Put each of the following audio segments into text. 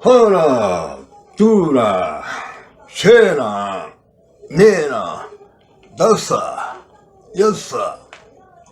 하나, 둘나, 세나, 네나, 다섯, 여섯,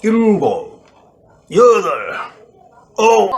일곱, 여덟, 아홉,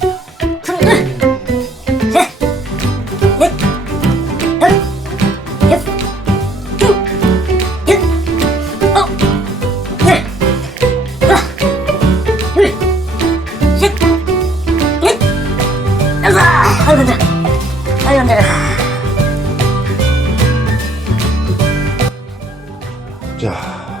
자,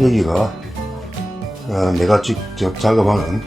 여기가 어, 내가 직접 작업하는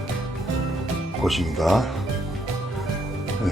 곳입니다. 예.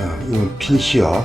어, 이건 PC와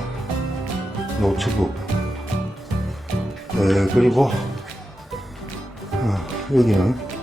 노트북, 예, 그리고 어, 여기는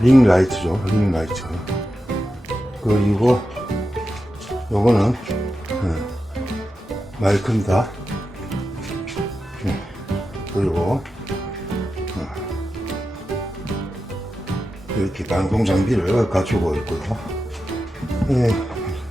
링 라이트죠, 링 라이트. 그리고 요거는 예, 마이크입니다. 네. 그리고 어, 이렇게 방송 장비를 갖추고 있고요. 예,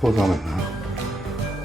보다는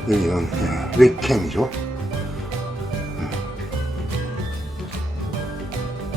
여기는 예, 웹캠이죠.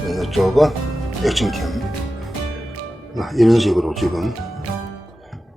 예, 이쪽은 액션캠. 아, 이런 식으로 지금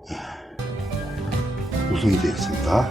예, 구성이 되어 있습니다.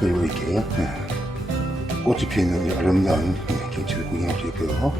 그리고 이렇게 예, 꽃이 이 아름다운 예, 경치를 구경할 수 있고요.